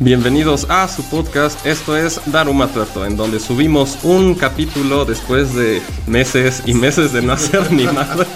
Bienvenidos a su podcast, esto es Daruma Tuerto, en donde subimos un capítulo después de meses y meses de no hacer ni madre.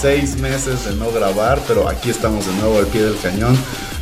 Seis meses de no grabar, pero aquí estamos de nuevo al pie del cañón,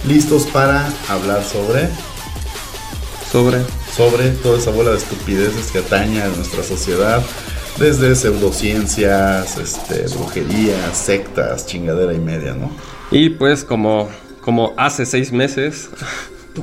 listos para hablar sobre... Sobre... Sobre toda esa bola de estupideces que atañe a nuestra sociedad, desde pseudociencias, este, brujerías, sectas, chingadera y media, ¿no? Y pues como, como hace seis meses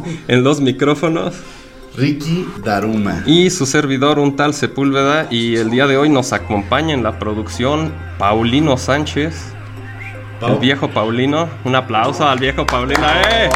en los micrófonos. Ricky Daruma. Y su servidor, un tal Sepúlveda. Y el día de hoy nos acompaña en la producción Paulino Sánchez. El viejo Paulino. Un aplauso al viejo Paulino. ¡Eh!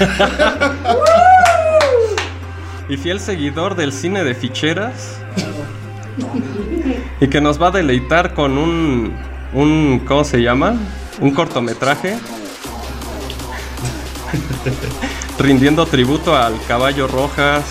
y fiel seguidor del cine de ficheras. Y que nos va a deleitar con un. un ¿Cómo se llama? Un cortometraje rindiendo tributo al Caballo Rojas,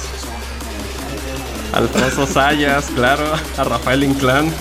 al Alfonso Sayas, claro, a Rafael Inclán.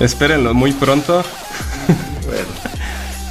Espérenlo muy pronto.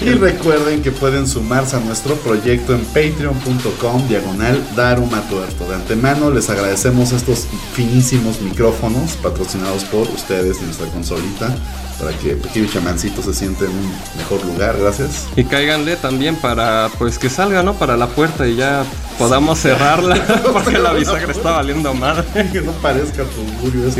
Y recuerden que pueden sumarse a nuestro proyecto en patreon.com diagonal Daruma Tuerto. De antemano les agradecemos estos finísimos micrófonos patrocinados por ustedes y nuestra consolita para que Pequeño Chamancito se siente en un mejor lugar, gracias. Y cáiganle también para pues que salga, ¿no? Para la puerta y ya podamos cerrarla porque la bisagra está valiendo madre. que no parezca tu esto.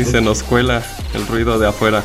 Y se nos cuela el ruido de afuera.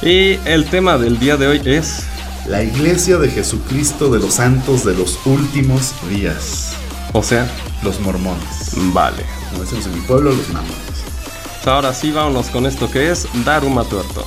Y el tema del día de hoy es la iglesia de Jesucristo de los santos de los últimos días. O sea, los mormones. Vale. Como decimos en mi pueblo, los mormones. Ahora sí, vámonos con esto que es Daruma Tuerto.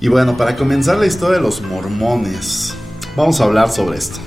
Y bueno, para comenzar la historia de los mormones, vamos a hablar sobre esto.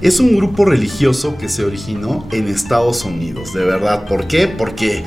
Es un grupo religioso que se originó en Estados Unidos, de verdad. ¿Por qué? Porque...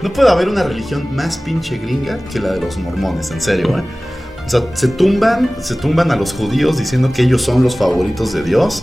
No puede haber una religión más pinche gringa que la de los mormones, en serio, ¿eh? O sea, se tumban, se tumban a los judíos diciendo que ellos son los favoritos de Dios,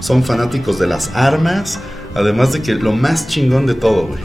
son fanáticos de las armas, además de que lo más chingón de todo, güey,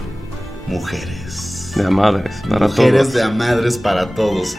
mujeres. De a madres, para mujeres de a madres para todos.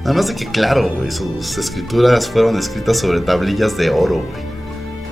Nada más de que, claro, güey, sus escrituras fueron escritas sobre tablillas de oro, güey.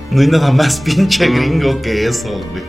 No hay nada más pinche gringo que eso, güey.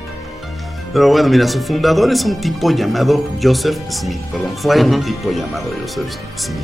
Pero bueno, mira, su fundador es un tipo llamado Joseph Smith, perdón, fue un tipo llamado Joseph Smith,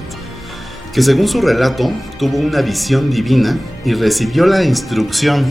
que según su relato tuvo una visión divina y recibió la instrucción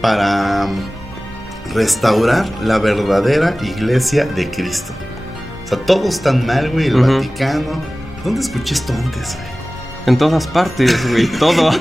para um, restaurar la verdadera iglesia de Cristo. O sea, todos están mal, güey, el Vaticano ¿Dónde escuché esto antes, güey? En todas partes, güey, todo.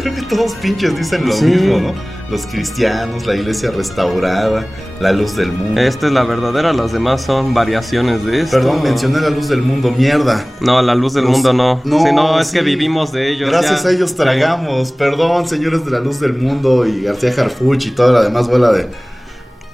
Creo que todos pinches dicen lo mismo, ¿no? Los cristianos, la iglesia restaurada, la luz del mundo. Esta es la verdadera, las demás son variaciones de esto. Perdón, mencioné la luz del mundo, mierda. No, la luz del mundo no. No, si no es que vivimos de ellos. Gracias a ellos tragamos. Perdón, señores de la luz del mundo y García Harfuch y toda la demás bola de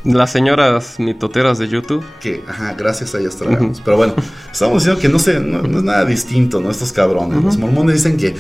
las señoras mitoteras de YouTube. Que, ajá, gracias a ellas tragamos. Pero bueno, estamos diciendo que no, sé, no, es nada distinto, ¿no? Estos cabrones. Los mormones dicen que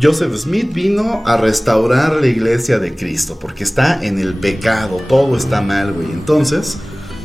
Joseph Smith vino a restaurar la iglesia de Cristo, porque está en el pecado, todo está mal, güey. Entonces,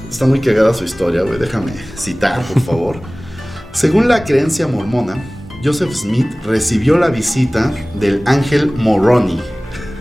está muy cagada su historia, güey. Déjame citar, por favor. Según la creencia mormona, Joseph Smith recibió la visita del ángel Moroni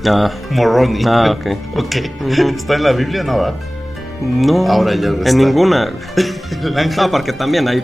Ah. Moroni. Ah, ok. ¿Está en la Biblia? No, ¿verdad? No. Ahora ya lo En ninguna. No, porque también hay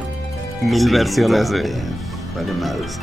mil versiones de. Vale madres.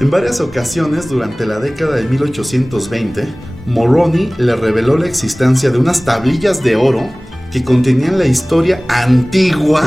En varias ocasiones durante la década de 1820, Moroni le reveló la existencia de unas tablillas de oro que contenían la historia antigua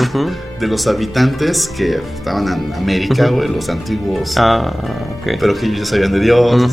de los habitantes que estaban en América, güey, los antiguos. Ah, ok. Pero que ellos ya sabían de Dios.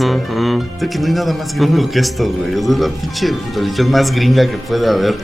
que no hay nada más gringo que esto, güey. es la pinche religión más gringa que puede haber.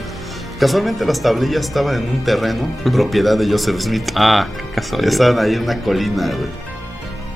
Casualmente las tablillas estaban en un terreno, propiedad de Joseph Smith. Ah, qué casualidad. Estaban ahí en una colina, güey.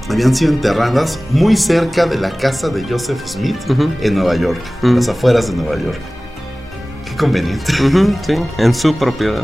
Habían sido enterradas muy cerca de la casa de Joseph Smith en Nueva York, las afueras de Nueva York conveniente. sí, en su propiedad.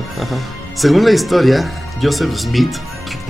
Según la historia, Joseph Smith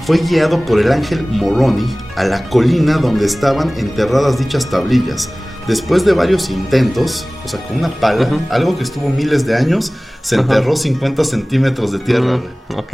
fue guiado por el ángel Moroni a la colina donde estaban enterradas dichas tablillas. Después de varios intentos, o sea, con una pala, algo que estuvo miles de años, se enterró 50 centímetros de tierra. ok.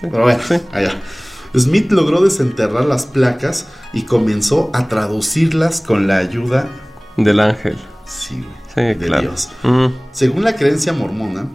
Pero bueno, Sí. allá. Smith logró desenterrar las placas y comenzó a traducirlas con la ayuda Del ángel. sí, güey, Sí, de claro. Dios. Mm, Según la creencia mormona,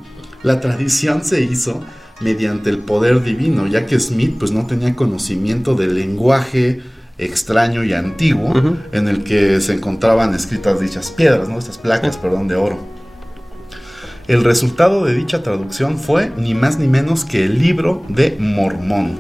la tradición se hizo mediante el poder divino, ya que Smith pues no tenía conocimiento del lenguaje extraño y antiguo en el que se encontraban escritas dichas piedras, ¿no? Estas placas, perdón, de oro. El resultado de dicha traducción fue ni más ni menos que el libro de Mormón,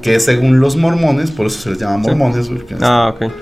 que según los mormones, por eso se les llama mormones, porque- Ah, ok.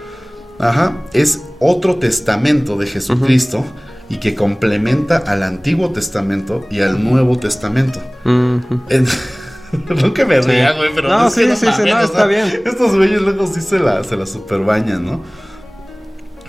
Ajá, es otro testamento de Jesucristo y que complementa al Antiguo Testamento y al Nuevo Testamento. En- no que me ría, güey, pero No, que sí, sí, sí, no, está bien. Estos güeyes luego sí se la, se la superbañan, ¿no?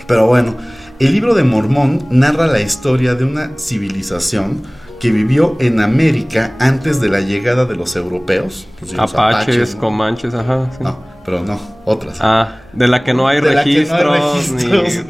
Pero bueno, el libro de Mormón narra la historia de una civilización que vivió en América antes de la llegada de los europeos. pues los Apaches, ¿no? comanches, ajá. sí. No, pero no, otras. Ah, de la que no hay de la que no hay registros, registros,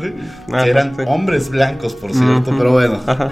ni... Ajá, que eran hombres blancos, por cierto, pero bueno. Ajá.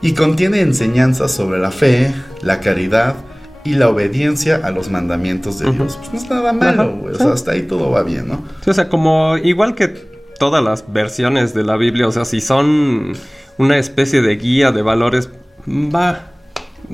Y contiene enseñanzas sobre la fe, la caridad y la obediencia a los mandamientos de. Dios. Pues no es nada malo, güey. O sea, hasta ahí todo va bien, ¿no? Sí, o sea, como igual que todas las versiones de la Biblia, o sea, si son una especie de guía de valores, va.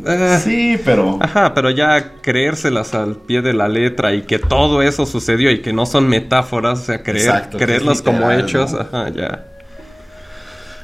Eh, Sí, pero. Ajá, pero ya creérselas al pie de la letra y que todo eso sucedió y que no son metáforas, o sea, creer, Exacto, creerlas como hechos, ¿no? ajá, ya.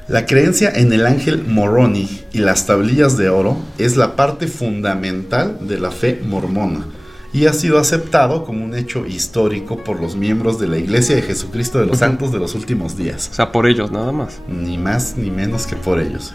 La creencia en el ángel Moroni y las tablillas de oro es la parte fundamental de la fe mormona y ha sido aceptado como un hecho histórico por los miembros de la Iglesia de Jesucristo de los. Santos de los últimos días. O sea, por ellos nada más. ni más ni menos que por ellos.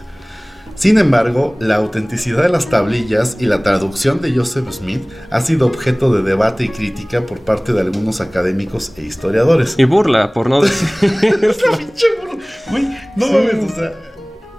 Sin embargo, la autenticidad de las tablillas y la traducción de Joseph Smith ha sido objeto de debate y crítica por parte de algunos académicos e historiadores. Y burla, por no decir. Es la pinche burla. Güey, no Sí. mames, o sea.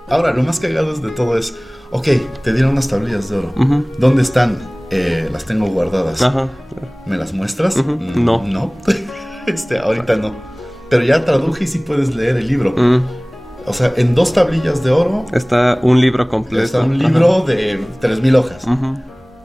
Ahora, lo más cagado es de todo es, ok, te dieron unas tablillas de oro. ¿Dónde están? "Eh, las tengo guardadas. Ajá. ¿Me las muestras? Mm, No. No. este, ahorita no. Pero ya traduje y sí puedes leer el libro. Mm, O sea, en dos tablillas de oro Está un libro completo. está un Ajá. libro de 3000 hojas. Ujú.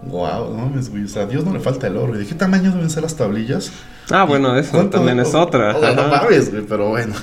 Wow, no mames, güey. O sea, a Dios no le falta el oro. ¿Y de qué tamaño deben ser las tablillas? Ah, bueno, eso ¿Cuánto- también es otra. O sea, no Ajá. mames, güey, pero bueno.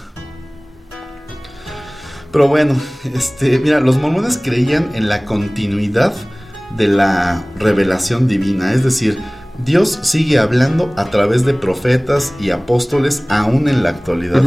Pero bueno, este, mira, los mormones creían en la continuidad de la revelación divina, es decir, Dios sigue hablando a través de profetas y apóstoles aún en la actualidad.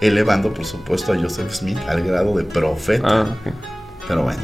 Elevando por supuesto a Joseph Smith al grado de profeta. Ah. Pero bueno.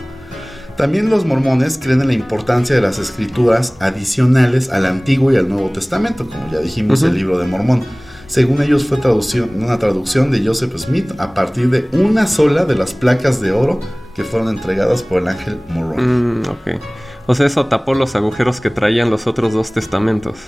También los mormones creen en la importancia de las escrituras adicionales al Antiguo y al Nuevo Testamento, como ya dijimos, Ujú. el libro de Mormón. Según ellos fue traducción, una traducción de Joseph Smith a partir de una sola de las placas de oro que fueron entregadas por el ángel Morón. Mm, ok. O sea, eso tapó los agujeros que traían los otros dos testamentos.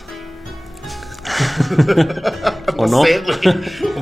¿O no? sé, güey.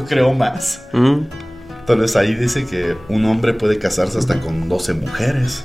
o creo más. Mm, Tal vez ahí dice que un hombre puede casarse hasta con 12 mujeres.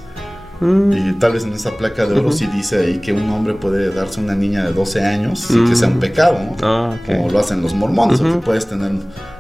mm, Y tal vez en esa placa de oro Ujú. sí dice ahí que un hombre puede darse una niña de 12 años sin que sea un Mm. pecado, ¿no? Ah, Como lo hacen los mormones, o que puedes tener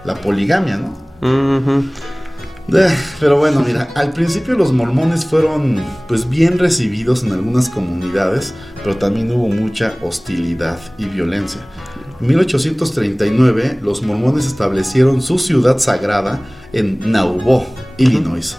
la poligamia, ¿no? Eh, Pero bueno, mira, al principio los mormones fueron pues bien recibidos en algunas comunidades, pero también hubo mucha hostilidad y violencia. En 1839 los mormones establecieron su ciudad sagrada en Nauvoo, Illinois.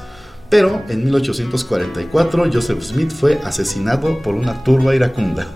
Pero en 1844 Joseph Smith fue asesinado por una turba iracunda.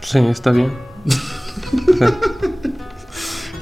Sí, está bien.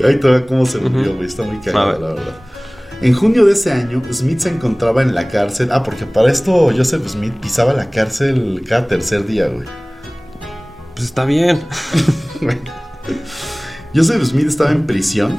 Ahí te cómo se murió, güey. Está muy cagado, la verdad. En junio de ese año, Smith se encontraba en la cárcel. Ah, porque para esto Joseph Smith pisaba la cárcel cada tercer día, güey. Pues está bien. Joseph Smith estaba en prisión,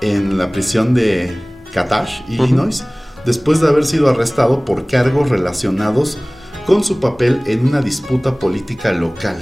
en la prisión de Katash, Illinois, después de haber sido arrestado por cargos relacionados con su papel en una disputa política local.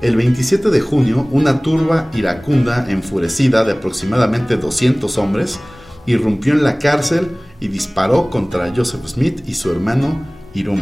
El 27 de junio, una turba iracunda enfurecida de aproximadamente 200 hombres irrumpió en la cárcel y disparó contra Joseph Smith y su hermano Irum.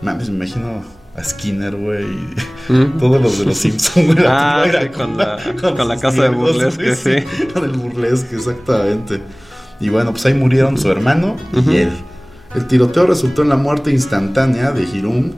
Mames, me imagino a Skinner, güey. Mm. Todos los de los Simpsons, güey. Ah, sí, con la- con la casa de burlesque, sí. Con el burlesque, exactamente. Y bueno, pues ahí murieron su hermano y él. El tiroteo resultó en la muerte instantánea de Hirum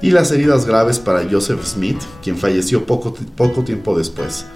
y las heridas graves para Joseph Smith, quien falleció poco, poco tiempo después.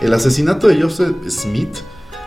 El asesinato de Joseph Smith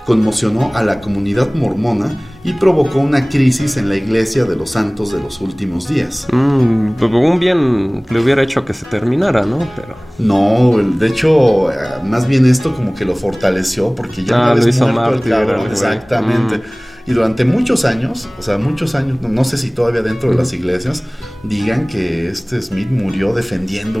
conmocionó a la comunidad mormona y provocó una crisis en la iglesia de los santos de los últimos días. Mm, pues, un bien le hubiera hecho que se terminara, ¿no? Pero. No, de hecho, eh, más bien esto como que lo fortaleció porque ya Ah, vez hizo muerto el cabrón, exactamente. Mm. Y durante muchos años, o sea, muchos años, no, no sé si todavía dentro de las iglesias, digan que este Smith murió defendiendo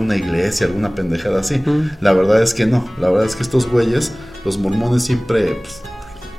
una iglesia, alguna pendejada así. Mm. La verdad es que no, la verdad es que estos güeyes, los mormones siempre, pues,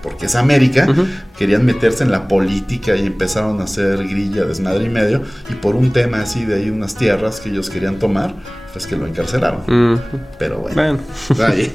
porque es América, querían meterse en la política y empezaron a hacer grilla, desmadre y medio, y por un tema así de ahí unas tierras que ellos querían tomar, pues que lo encarcelaron. Pero bueno. bueno. Ahí.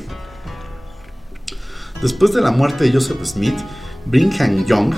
Después de la muerte de Joseph Smith, Brigham Young,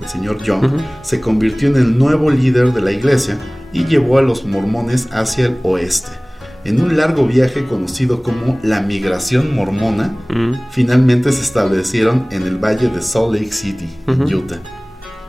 el señor Young, se convirtió en el nuevo líder de la iglesia y llevó a los mormones hacia el oeste. En un largo viaje conocido como la migración mormona, Mm, finalmente se establecieron en el valle de Salt Lake City, en Ujú. Utah,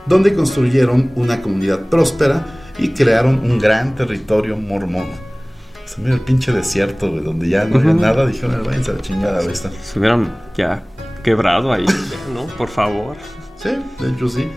donde construyeron una comunidad próspera y crearon un gran territorio mormón. Se mira el pinche desierto, güey, donde ya no había Ujú. nada, dijeron, váyanse a la chingada, güey, se hubieran ya quebrado ahí, ¿no? Por favor. Sí, de hecho sí.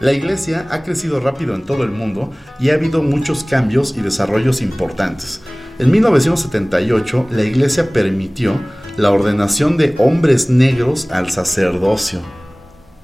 La iglesia ha crecido rápido en todo el mundo y ha habido muchos cambios y desarrollos importantes. En 1978, la iglesia permitió la ordenación de hombres negros al sacerdocio.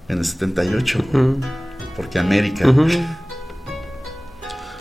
En el 78, güey, Mm, porque América.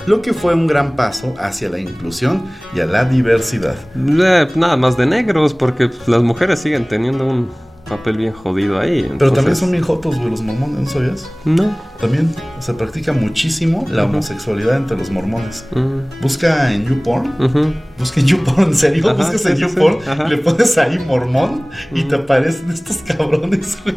Lo que fue un gran paso hacia la inclusión y a la diversidad. Eh, nada más de negros, porque pues, las mujeres siguen teniendo un papel bien jodido ahí. Pero también son bien jotos, güey, los mormones, ¿no sabías? No. También se practica muchísimo la homosexualidad entre los mormones. Mm, Busca en YouPorn ujú. Busca en YouPorn, en serio, Ajá, buscas sí, en sí. YouPorn, le pones ahí mormón y Mm. te aparecen estos cabrones, güey.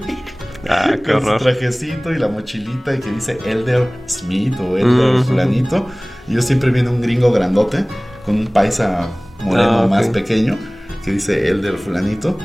Ah, qué Con su horror. trajecito y la mochilita y que dice Elder Smith o Elder. Fulanito. Y yo siempre viene un gringo grandote con un paisa moreno Ah, más pequeño que dice Elder Fulanito.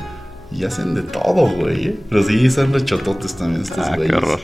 Y hacen de todo, güey. ¿eh? Pero sí, son rechototes también estos Ah, qué güeyes. horror.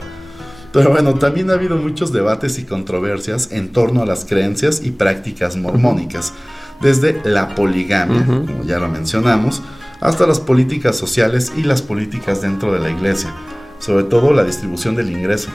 Pero bueno, también ha habido muchos debates y controversias en torno a las creencias y prácticas mormónicas, desde la poligamia, Ujú. como ya lo mencionamos, hasta las políticas sociales y las políticas dentro de la iglesia, sobre todo la distribución del ingreso.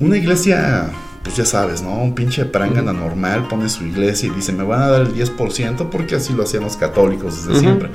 Una iglesia, pues ya sabes, ¿no? Un pinche prangana normal pone su iglesia y dice, me van a dar el 10% porque así lo hacían los católicos desde Ujú. siempre.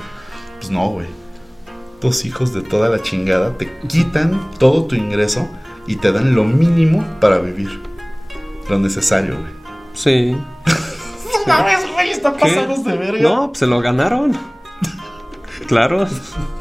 Pues no, güey. Tus hijos de toda la chingada te quitan todo tu ingreso y te dan lo mínimo para vivir. Lo necesario, güey. Sí. No mames, güey, está ¿Qué? pasados de verga. No, pues se lo ganaron. Claro,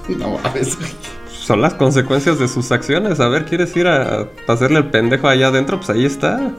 No mames, güey. son las consecuencias de sus acciones. A ver, ¿quieres ir a hacerle el pendejo allá adentro? Pues ahí está.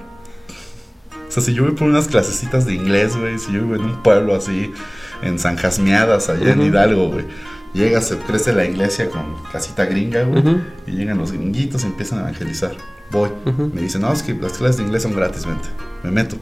O sea, si yo voy por unas clasecitas de inglés, güey, si yo vivo en un pueblo así, en San Jasmeadas, allá en. Hidalgo, güey. Llega, se crece la iglesia con casita gringa, güey. Y llegan los gringuitos y empiezan a evangelizar. Voy. Me dicen, no, es que las clases de inglés son gratis, vente. Me meto.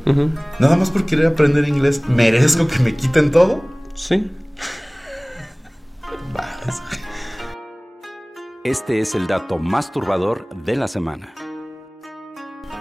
Nada más por querer aprender inglés, ¿merezco que me quiten todo? Sí. Este es el dato más turbador de la semana.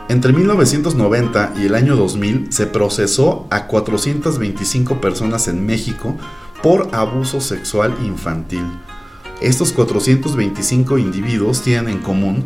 Entre 1990 y el año 2000 se procesó a 425 personas en México por abuso sexual infantil. Estos 425 individuos tienen en común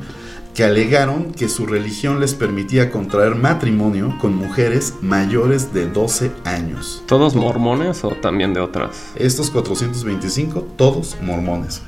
que alegaron que su religión les permitía contraer matrimonio con mujeres mayores de 12 años. ¿Todos mormones o también de otras? Estos 425, todos mormones.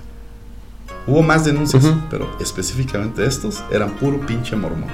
Hubo más denuncias, pero específicamente estos eran puro pinche mormón.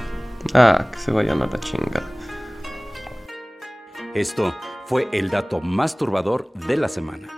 Ah, que se vayan a la chingada. Esto fue el dato más turbador de la semana.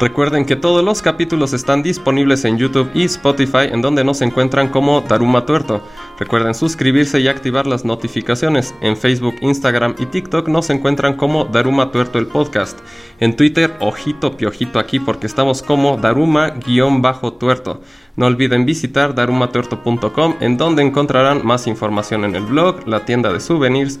Recuerden que todos los capítulos están disponibles en YouTube y Spotify, en donde nos encuentran como Daruma Tuerto. Recuerden suscribirse y activar las notificaciones. En Facebook, Instagram y TikTok nos encuentran como Daruma Tuerto el podcast. En Twitter, ojito piojito aquí porque estamos como Daruma-tuerto. No olviden visitar darumatuerto.com, en donde encontrarán más información en el blog, la tienda de souvenirs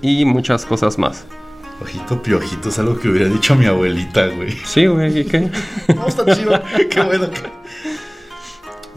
y muchas cosas más. Ojito piojito es algo que hubiera dicho mi abuelita, güey. Sí, güey, ¿y qué? No, está chido. Qué bueno que.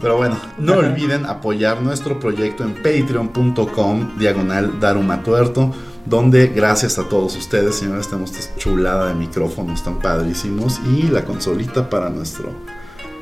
Pero bueno, no olviden apoyar nuestro proyecto en patreon.com diagonal darumatuerto, donde gracias a todos ustedes, señores, tenemos esta chulada de micrófonos tan padrísimos y la consolita para nuestro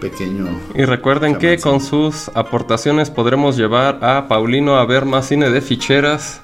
pequeño... Y recuerden que con sus aportaciones podremos llevar a Paulino a ver más cine de ficheras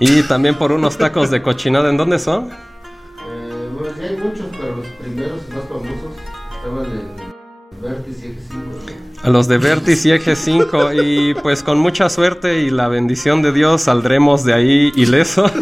y también por unos tacos de cochinada. ¿En dónde son? Eh, bueno, sí hay muchos, pero los primeros y más famosos estaban en Vértice y Eje 5. A los de Vertis y Eje 5 y pues con mucha suerte y la bendición de Dios saldremos de ahí ilesos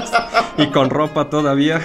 y con ropa todavía.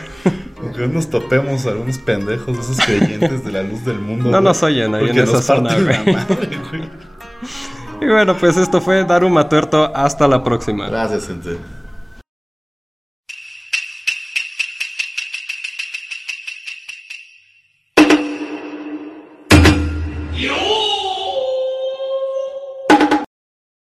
Aunque nos topemos a algunos pendejos, esos creyentes de la luz del mundo. No nos oyen ahí en porque esa zona, güey. Y bueno, pues esto fue Daruma Tuerto. Hasta la próxima. Gracias, gente.